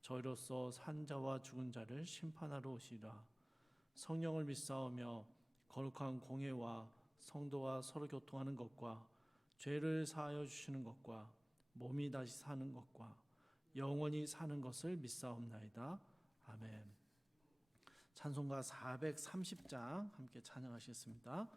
저희로서 산 자와 죽은 자를 심판하러 오시리라. 성령을 믿사오며 거룩한 공예와 성도와 서로 교통하는 것과 죄를 사하여 주시는 것과 몸이 다시 사는 것과 영원히 사는 것을 믿사옵나이다. 아멘. 찬송가 430장 함께 찬양하시겠습니다.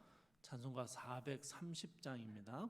찬송가 430장입니다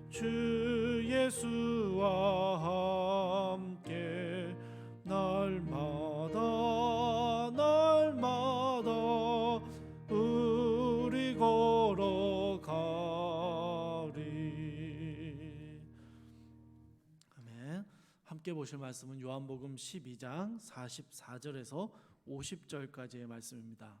보실 말씀은 요한복음 12장 44절에서 50절까지의 말씀입니다.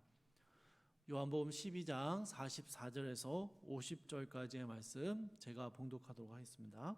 요한복음 12장 44절에서 50절까지의 말씀 제가 봉독하도록 하겠습니다.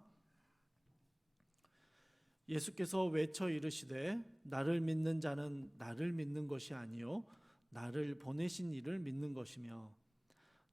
예수께서 외쳐 이르시되 나를 믿는 자는 나를 믿는 것이 아니요 나를 보내신 이를 믿는 것이며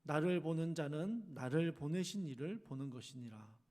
나를 보는 자는 나를 보내신 이를 보는 것이니라.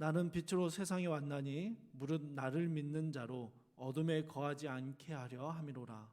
나는 빛으로 세상에 왔나니 무릇 나를 믿는 자로 어둠에 거하지 않게 하려 함이로라.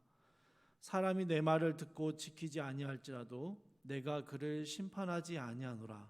사람이 내 말을 듣고 지키지 아니할지라도 내가 그를 심판하지 아니하노라.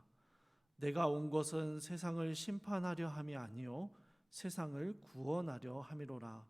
내가 온 것은 세상을 심판하려 함이 아니요 세상을 구원하려 함이로라.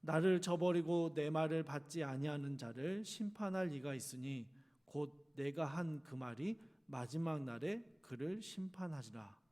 나를 저버리고 내 말을 받지 아니하는 자를 심판할 이가 있으니 곧 내가 한 그 말이 마지막 날에 그를 심판하리라.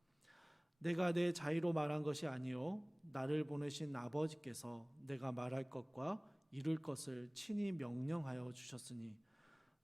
내가 내 자의로 말한 것이 아니요 나를 보내신 아버지께서 내가 말할 것과 이룰 것을 친히 명령하여 주셨으니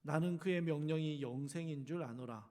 나는 그의 명령이 영생인 줄 아노라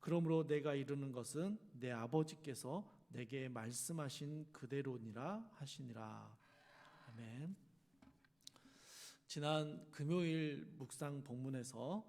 그러므로 내가 이르는 것은 내 아버지께서 내게 말씀하신 그대로니라 하시니라. 아멘. 지난 금요일 묵상 본문에서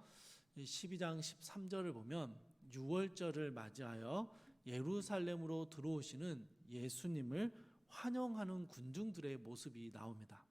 12장 13절을 보면 6월절을 맞이하여 예루살렘으로 들어오시는 예수님을 환영하는 군중들의 모습이 나옵니다.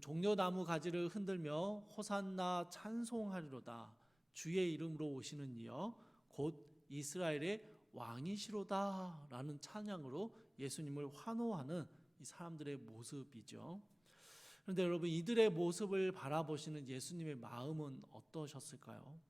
종려나무 가지를 흔들며 호산나 찬송하리로다 주의 이름으로 오시는 이여 곧 이스라엘의 왕이시로다라는 찬양으로 예수님을 환호하는 이 사람들의 모습이죠. 그런데 여러분 이들의 모습을 바라보시는 예수님의 마음은 어떠셨을까요?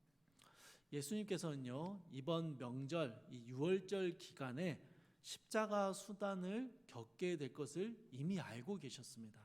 예수님께서는요 이번 명절 이 유월절 기간에 십자가 수단을 겪게 될 것을 이미 알고 계셨습니다.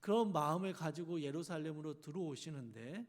그런 마음을 가지고 예루살렘으로 들어오시는데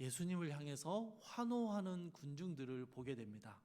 예수님을 향해서 환호하는 군중들을 보게 됩니다.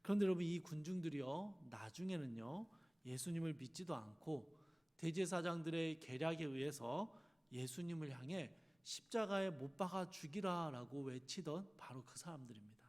그런데 여러분 이 군중들이요 나중에는요 예수님을 믿지도 않고 대제사장들의 계략에 의해서 예수님을 향해 십자가에 못 박아 죽이라라고 외치던 바로 그 사람들입니다.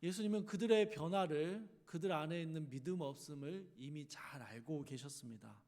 예수님은 그들의 변화를 그들 안에 있는 믿음 없음을 이미 잘 알고 계셨습니다.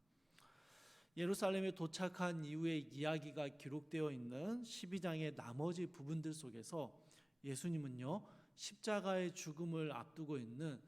예루살렘에 도착한 이후의 이야기가 기록되어 있는 12장의 나머지 부분들 속에서 예수님은요 십자가의 죽음을 앞두고 있는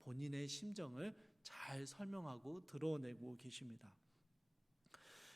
본인의 심정을 잘 설명하고 드러내고 계십니다.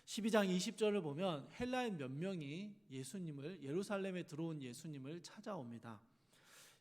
12장 20절을 보면 헬라인 몇 명이 예수님을 예루살렘에 들어온 예수님을 찾아옵니다.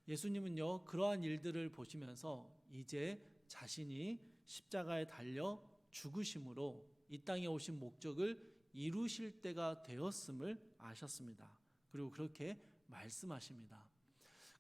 예수님은요 그러한 일들을 보시면서 이제 자신이 십자가에 달려 죽으심으로 이 땅에 오신 목적을 이루실 때가 되었음을 아셨습니다. 그리고 그렇게 말씀하십니다.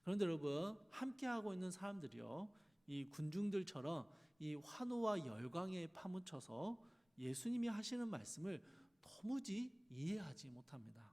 그런데 여러분 함께 하고 있는 사람들이요 이 군중들처럼 이 환호와 열광에 파묻혀서 예수님이 하시는 말씀을 도무지 이해하지 못합니다.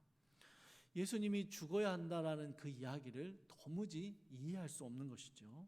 예수님이 죽어야 한다라는 그 이야기를 도무지 이해할 수 없는 것이죠.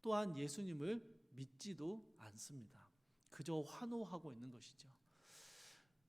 또한 예수님을 믿지도 않습니다. 그저 환호하고 있는 것이죠.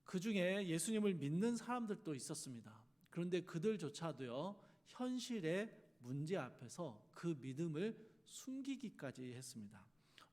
그 중에 예수님을 믿는 사람들도 있었습니다. 그런데 그들조차도요, 현실의 문제 앞에서 그 믿음을 숨기기까지 했습니다.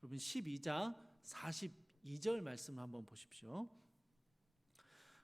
여러분 12장 42절 말씀을 한번 보십시오.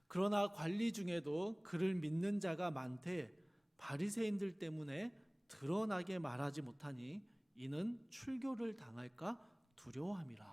그러나 관리 중에도 그를 믿는 자가 많되 바리새인들 때문에 드러나게 말하지 못하니 이는 출교를 당할까 두려워함이라.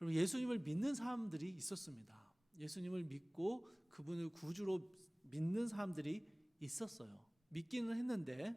여러분 예수님을 믿는 사람들이 있었습니다. 예수님을 믿고 그분을 구주로 믿는 사람들이 있었어요. 믿기는 했는데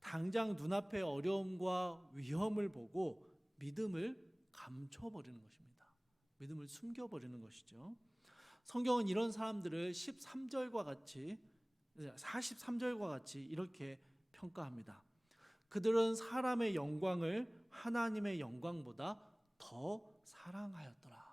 당장 눈앞의 어려움과 위험을 보고 믿음을 감춰버리는 것입니다. 믿음을 숨겨버리는 것이죠. 성경은 이런 사람들을 13절과 같이 43절과 같이 이렇게 평가합니다. 그들은 사람의 영광을 하나님의 영광보다 더 사랑하였더라.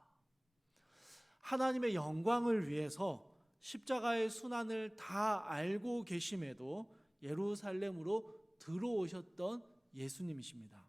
하나님의 영광을 위해서 십자가의 순환을 다 알고 계심에도 예루살렘으로 들어오셨던 예수님이십니다.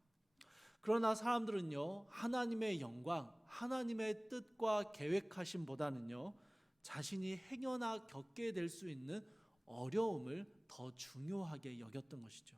그러나 사람들은요, 하나님의 영광, 하나님의 뜻과 계획하심보다는요, 자신이 행여나 겪게 될 수 있는 어려움을 더 중요하게 여겼던 것이죠.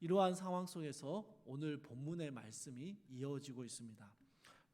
이러한 상황 속에서 오늘 본문의 말씀이 이어지고 있습니다.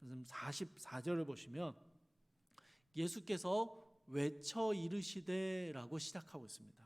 44절을 보시면 예수께서 외쳐 이르시되라고 시작하고 있습니다.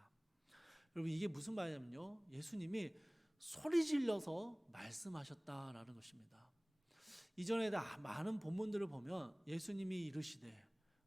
여러분 이게 무슨 말이냐면요. 예수님이 소리 질러서 말씀하셨다라는 것입니다. 이전에 많은 본문들을 보면 예수님이 이르시되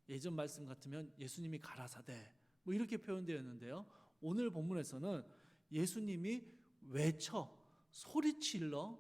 예전 말씀 같으면 예수님이 가라사대 뭐 이렇게 표현되었는데요. 오늘 본문에서는 예수님이 외쳐 소리질러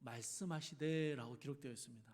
말씀하시되라고 기록되어 있습니다.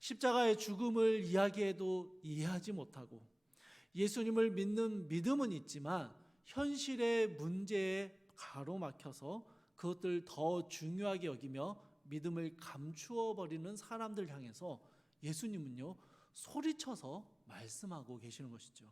십자가의 죽음을 이야기해도 이해하지 못하고 예수님을 믿는 믿음은 있지만 현실의 문제에 가로막혀서 그것들 더 중요하게 여기며 믿음을 감추어 버리는 사람들 향해서 예수님은요 소리쳐서 말씀하고 계시는 것이죠.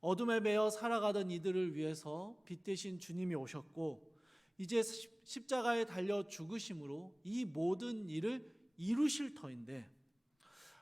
어둠에 매여 살아가던 이들을 위해서 빛 대신 주님이 오셨고 이제 십자가에 달려 죽으심으로 이 모든 일을 이루실 터인데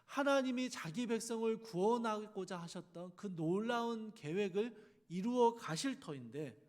하나님이 자기 백성을 구원하고자 하셨던 그 놀라운 계획을 이루어 가실 터인데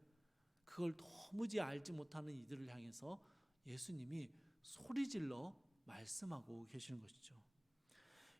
그걸 도무지 알지 못하는 이들을 향해서 예수님이 소리질러 말씀하고 계시는 것이죠.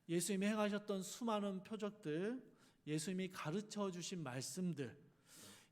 예수님이 행하셨던 수많은 표적들, 예수님이 가르쳐 주신 말씀들,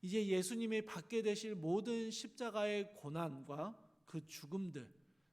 이제 예수님이 받게 되실 모든 십자가의 고난과 그 죽음들,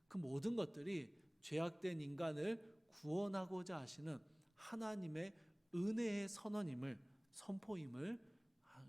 그 모든 것들이 죄악된 인간을 구원하고자 하시는 하나님의 은혜의 선언임을 선포임을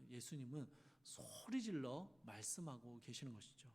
예수님은 소리질러 말씀하고 계시는 것이죠.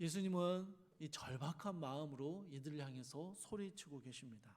예수님은 이 절박한 마음으로 이들을 향해서 소리치고 계십니다.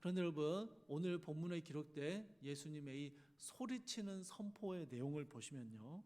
그런데 여러분 오늘 본문에 기록된 예수님의 이 소리치는 선포의 내용을 보시면요.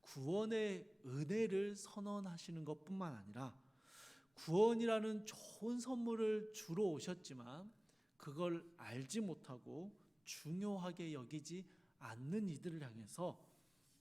구원의 은혜를 선언하시는 것뿐만 아니라 구원이라는 좋은 선물을 주러 오셨지만 그걸 알지 못하고 중요하게 여기지 않는 이들을 향해서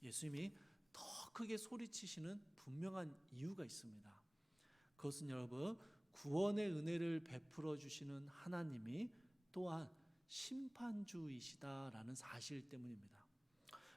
예수님이 더 크게 소리치시는 분명한 이유가 있습니다. 그것은 여러분 구원의 은혜를 베풀어 주시는 하나님이 또한 심판주이시다라는 사실 때문입니다.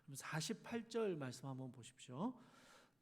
48절 말씀 한번 보십시오.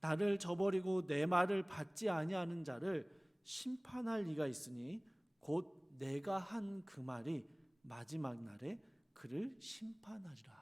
나를 저버리고 내 말을 받지 아니하는 자를 심판할 리가 있으니 곧 내가 한 그 말이 마지막 날에 그를 심판하리라.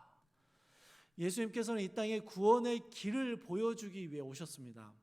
예수님께서는 이 땅에 구원의 길을 보여주기 위해 오셨습니다.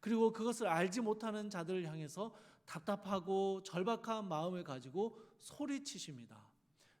그리고 그것을 알지 못하는 자들을 향해서 답답하고 절박한 마음을 가지고 소리치십니다.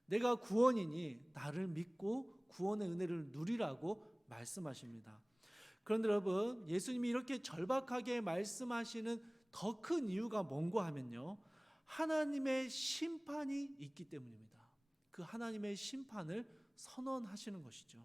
내가 구원이니 나를 믿고 구원의 은혜를 누리라고 말씀하십니다. 그런데 여러분, 예수님이 이렇게 절박하게 말씀하시는 더 큰 이유가 뭔고 하면요. 하나님의 심판이 있기 때문입니다. 그 하나님의 심판을 선언하시는 것이죠.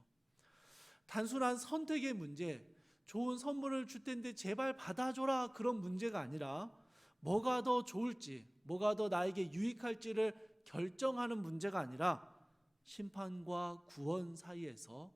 단순한 선택의 문제, 좋은 선물을 줄 텐데 제발 받아줘라 그런 문제가 아니라 뭐가 더 좋을지, 뭐가 더 나에게 유익할지를 결정하는 문제가 아니라 심판과 구원 사이에서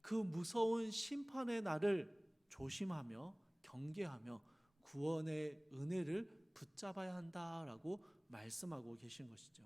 그 무서운 심판의 날을 조심하며 경계하며 구원의 은혜를 붙잡아야 한다라고 말씀하고 계신 것이죠.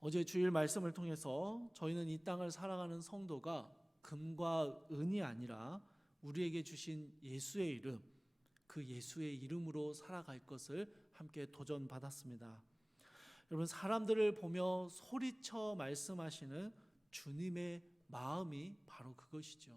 어제 주일 말씀을 통해서 저희는 이 땅을 살아가는 성도가 금과 은이 아니라 우리에게 주신 예수의 이름, 그 예수의 이름으로 살아갈 것을 함께 도전받았습니다. 여러분 사람들을 보며 소리쳐 말씀하시는 주님의 마음이 바로 그것이죠.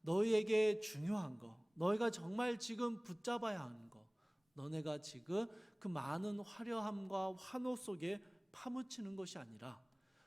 너희에게 중요한 거, 너희가 정말 지금 붙잡아야 하는 거, 너네가 지금 그 많은 화려함과 환호 속에 파묻히는 것이 아니라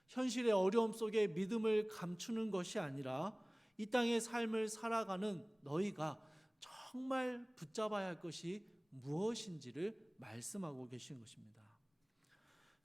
현실의 어려움 속에 믿음을 감추는 것이 아니라 이 땅의 삶을 살아가는 너희가 정말 붙잡아야 할 것이 무엇인지를 말씀하고 계신 것입니다.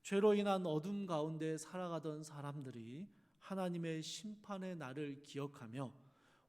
죄로 인한 어둠 가운데 살아가던 사람들이 하나님의 심판의 날을 기억하며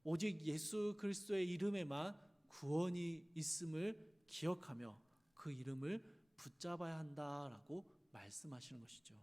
오직 예수 그리스도의 이름에만 구원이 있음을 기억하며 그 이름을 붙잡아야 한다라고 말씀하시는 것이죠.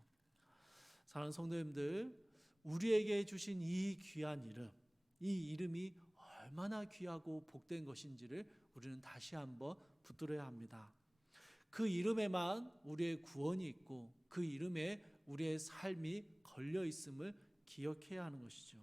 사랑하는 성도님들, 우리에게 주신 이 귀한 이름, 이 이름이 얼마나 귀하고 복된 것인지를 우리는 다시 한번 붙들어야 합니다. 그 이름에만 우리의 구원이 있고 그 이름에 우리의 삶이 걸려 있음을 기억해야 하는 것이죠.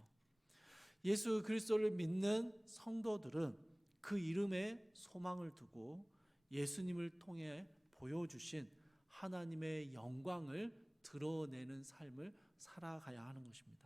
예수 그리스도를 믿는 성도들은 그 이름에 소망을 두고 예수님을 통해 보여주신 하나님의 영광을 드러내는 삶을 살아가야 하는 것입니다.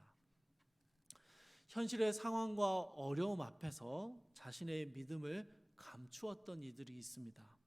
현실의 상황과 어려움 앞에서 자신의 믿음을 감추었던 이들이 있습니다.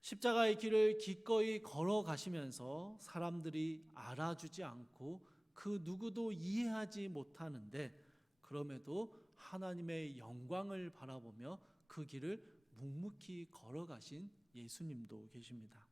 십자가의 길을 기꺼이 걸어가시면서 사람들이 알아주지 않고 그 누구도 이해하지 못하는데 그럼에도 하나님의 영광을 바라보며 그 길을 묵묵히 걸어가신 예수님도 계십니다.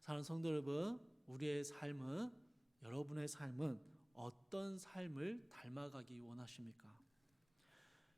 사랑하는 성도 여러분, 우리의 삶은 여러분의 삶은 어떤 삶을 닮아가기 원하십니까?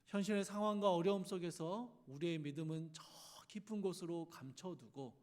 현실의 상황과 어려움 속에서 우리의 믿음은 저 깊은 곳으로 감춰두고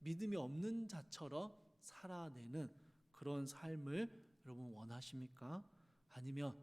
믿음이 없는 자처럼 살아내는 그런 삶을 여러분 원하십니까? 아니면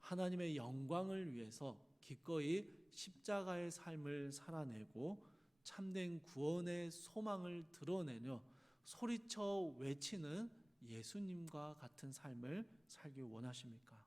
하나님의 영광을 위해서 기꺼이 십자가의 삶을 살아내고 참된 구원의 소망을 드러내며 소리쳐 외치는 예수님과 같은 삶을 살기 원하십니까?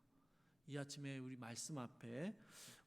이 아침에 우리 말씀 앞에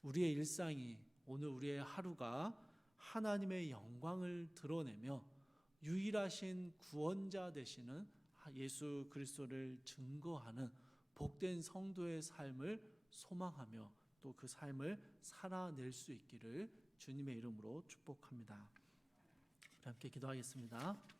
우리의 일상이 오늘 우리의 하루가 하나님의 영광을 드러내며 유일하신 구원자 되시는 예수 그리스도를 증거하는 복된 성도의 삶을 소망하며 또 그 삶을 살아낼 수 있기를 주님의 이름으로 축복합니다. 함께 기도하겠습니다.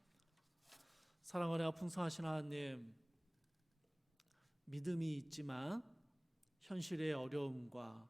사랑하여 풍성하신 하나님, 믿음이 있지만 현실의 어려움과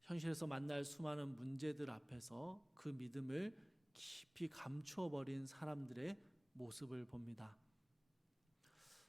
현실에서 만날 수많은 문제들 앞에서 그 믿음을 깊이 감추어 버린 사람들의 모습을 봅니다.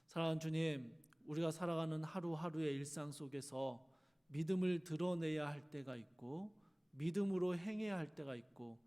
사랑하는 주님, 우리가 살아가는 하루하루의 일상 속에서 믿음을 드러내야 할 때가 있고 믿음으로 행해야 할 때가 있고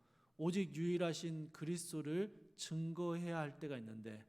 오직 유일하신 그리스도를 증거해야 할 때가 있는데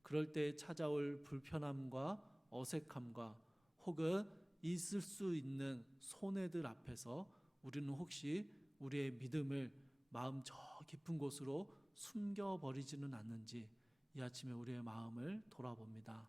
그럴 때 찾아올 불편함과 어색함과 혹은 있을 수 있는 손해들 앞에서 우리는 혹시 우리의 믿음을 마음 저 깊은 곳으로 숨겨 버리지는 않는지 이 아침에 우리의 마음을 돌아봅니다.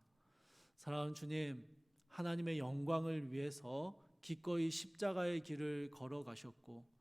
사랑하는 주님, 하나님의 영광을 위해서 기꺼이 십자가의 길을 걸어가셨고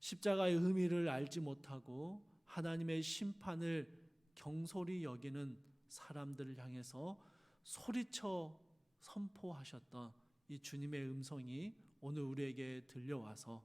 십자가의 의미를 알지 못하고 하나님의 심판을 경솔히 여기는 사람들을 향해서 소리쳐 선포하셨던 이 주님의 음성이 오늘 우리에게 들려와서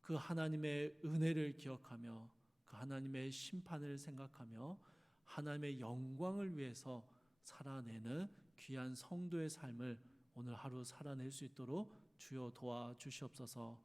그 하나님의 은혜를 기억하며 그 하나님의 심판을 생각하며 하나님의 영광을 위해서 살아내는 귀한 성도의 삶을 오늘 하루 살아낼 수 있도록 주여 도와 주시옵소서.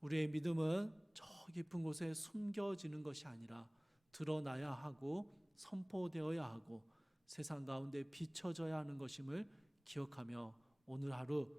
우리의 믿음은 저 깊은 곳에 숨겨지는 것이 아니라 드러나야 하고 선포되어야 하고 세상 가운데 비춰져야 하는 것임을 기억하며 오늘 하루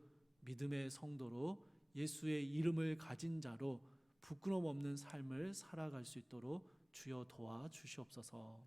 믿음의 성도로 예수의 이름을 가진 자로 부끄럼 없는 삶을 살아갈 수 있도록 주여 도와 주시옵소서.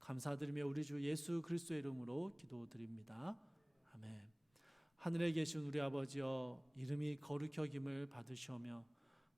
감사드리며 우리 주 예수 그리스도의 이름으로 기도드립니다. 아멘. 하늘에 계신 우리 아버지여 이름이 거룩히 여김을 받으시오며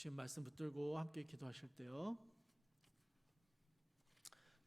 주신 말씀 붙들고 함께 기도하실 때요.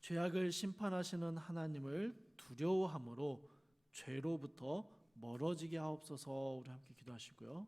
죄악을 심판하시는 하나님을 두려워함으로 죄로부터 멀어지게 하옵소서. 우리 함께 기도하시고요.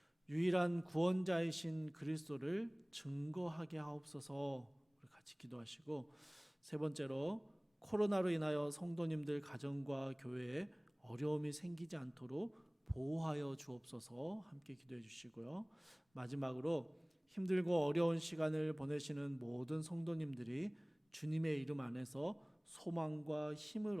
유일한 구원자이신 그리스도를 증거하게 하옵소서. 우리 같이 기도하시고 세 번째로 코로나로 인하여 성도님들 가정과 교회에 어려움이 생기지 않도록 보호하여 주옵소서 함께 기도해 주시고요. 마지막으로 힘들고 어려운 시간을 보내시는 모든 성도님들이 주님의 이름 안에서 소망과 힘을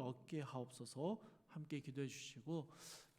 얻게 하옵소서 함께 기도해 주시고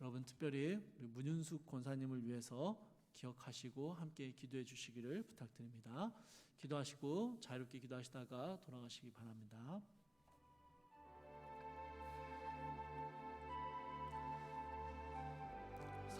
여러분 특별히 문윤숙 권사님을 위해서 기억하시고 함께 기도해 주시기를 부탁드립니다. 기도하시고 자유롭게 기도하시다가 돌아가시기 바랍니다.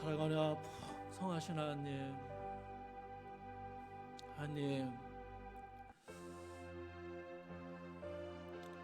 사랑하나 성하신 하나님 하나님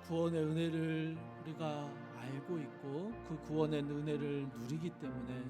구원의 은혜를 우리가 알고 있고 그 구원의 은혜를 누리기 때문에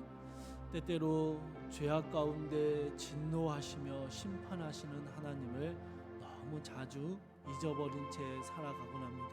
때때로 죄악 가운데 진노하시며 심판하시는 하나님을 너무 자주 잊어버린 채 살아가곤 합니다.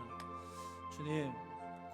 주님,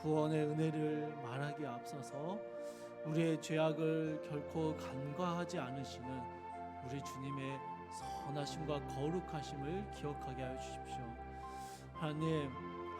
구원의 은혜를 말하기에 앞서서 우리의 죄악을 결코 간과하지 않으시는 우리 주님의 선하심과 거룩하심을 기억하게 하여 주십시오. 하나님,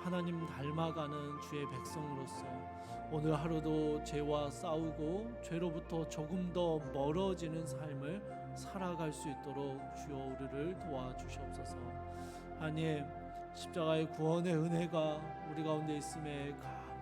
하나님 닮아가는 주의 백성으로서 오늘 하루도 죄와 싸우고 죄로부터 조금 더 멀어지는 삶을 살아갈 수 있도록 주여 우리를 도와주시옵소서. 하나님 십자가의 구원의 은혜가 우리 가운데 있음에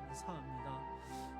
감사합니다.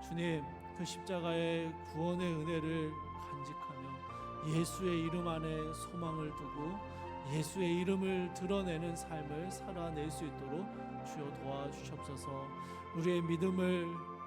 주님 그 십자가의 구원의 은혜를 간직하며 예수의 이름 안에 소망을 두고 예수의 이름을 드러내는 삶을 살아낼 수 있도록 주여 도와주시옵소서. 우리의 믿음을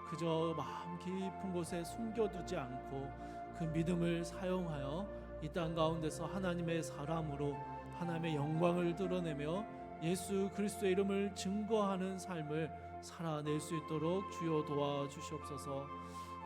그저 마음 깊은 곳에 숨겨두지 않고 그 믿음을 사용하여 이 땅 가운데서 하나님의 사람으로 하나님의 영광을 드러내며 예수 그리스도의 이름을 증거하는 삶을 살아낼 수 있도록 주여 도와주시옵소서.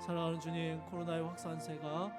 사랑하는 주님, 코로나의 확산세가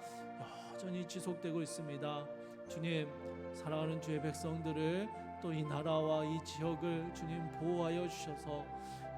여전히 지속되고 있습니다. 주님, 사랑하는 주의 백성들을 또 이 나라와 이 지역을 주님 보호하여 주셔서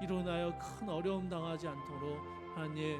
인하여 큰 어려움 당하지 않도록 하나님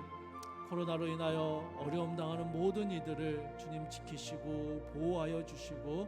코로나로 인하여 어려움 당하는 모든 이들을 주님 지키시고 보호하여 주시고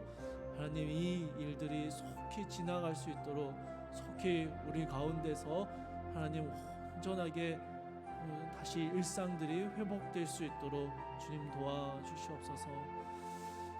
하나님 이 일들이 속히 지나갈 수 있도록 속히 우리 가운데서 하나님 온전하게 음, 다시 일상들이 회복될 수 있도록 주님 도와주시옵소서.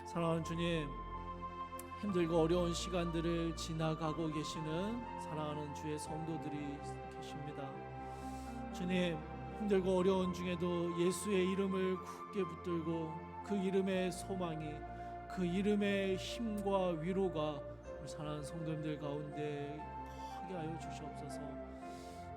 사랑하는 주님, 힘들고 어려운 시간들을 지나가고 계시는 사랑하는 주의 성도들이 계십니다. 주님, 힘들고 어려운 중에도 예수의 이름을 굳게 붙들고 그 이름의 소망이 그 이름의 힘과 위로가 우리 사랑하는 성도님들 가운데 하게 하여 주시옵소서.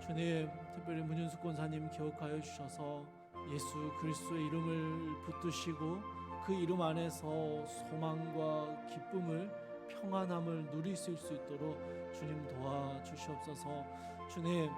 주님, 특별히 문윤숙 권사님 기억하여 주셔서 예수 그리스도의 이름을 붙드시고 그 이름 안에서 소망과 기쁨을 평안함을 누릴 수 있도록 주님 도와 주시옵소서. 주님,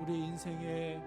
우리 인생의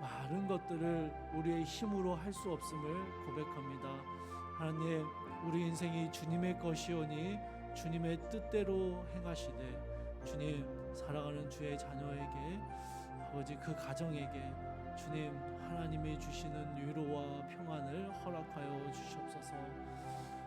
많은 것들을 우리의 힘으로 할 수 없음을 고백합니다. 하나님, 우리 인생이 주님의 것이오니 주님의 뜻대로 행하시되 주님 사랑하는 주의 자녀에게 아버지 그 가정에게 주님 하나님이 주시는 위로와 평안을 허락하여 주시옵소서.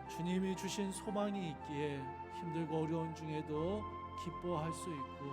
주님이 주신 소망이 있기에 힘들고 어려운 중에도 기뻐할 수 있고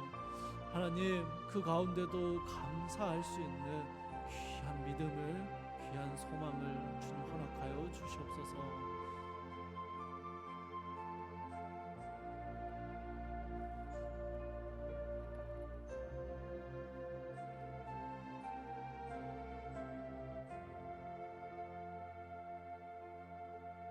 하나님 그 가운데도 감사할 수 있는 귀한 믿음을 귀한 소망을 주님 허락하여 주시옵소서.